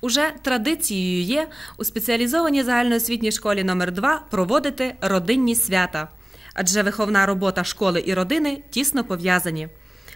Уже традицією є у спеціалізованій загальноосвітній школі номер 2 проводити родинні свята, адже виховна робота школи і родини тісно пов'язані.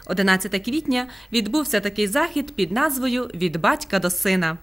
11 квітня відбувся такий захід під назвою Від батька до сина.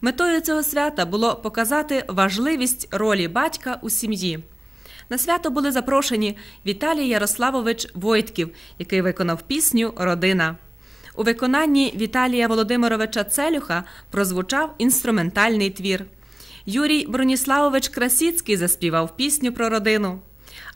Метою цього свята було показати важливість ролі батька у сім'ї. На свято були запрошені Віталій Ярославович Войтків, який виконав пісню Родина. У виконанні Віталія Володимировича Целюха прозвучав інструментальний твір. Юрій Броніславович Красіцький заспівав пісню про родину.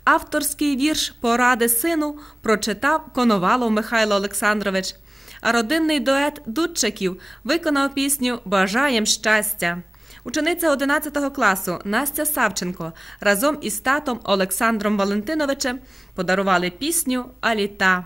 Авторський вірш Поради сину прочитав Коновалов Михайло Олександрович, а родинний дует Дудчаків виконав пісню Бажаєм щастя. Учениця 11 класу Настя Савченко разом із татом Олександром Валентиновичем подарували пісню Аліта.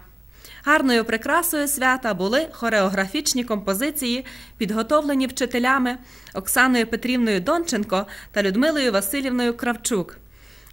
Гарною прикрасою свята були хореографічні композиції, підготовлені вчителями Оксаною Петрівною Донченко та Людмилою Васильівною Кравчук.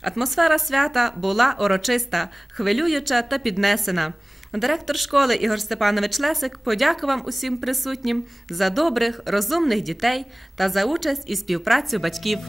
Атмосфера свята була урочиста, хвилююча та піднесена. Директор школи Ігор Степанович Лесик подякував усім присутнім за добрих, розумних дітей та за участь і співпрацю батьків.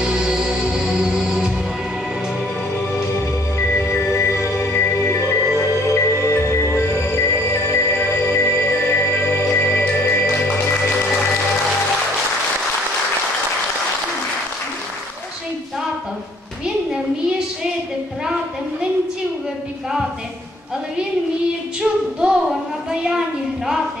Млинців але він вміє чудово на баяні грати.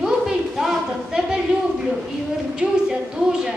Любий тато, тебе люблю і горджуся дуже.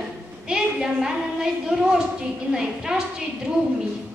Ти для мене найдорожчий і найкращий друг мій.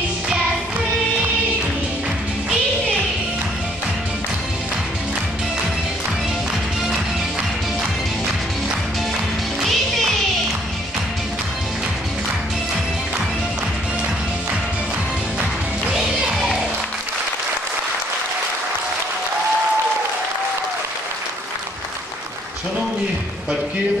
Батьки,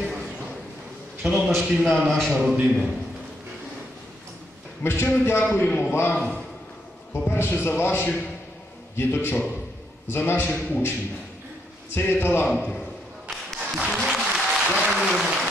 шановна шкільна наша родина. Ми щиро дякуємо вам, по-перше, за ваших діточок, за наших учнів. Це є таланти. І сьогодні дякуємо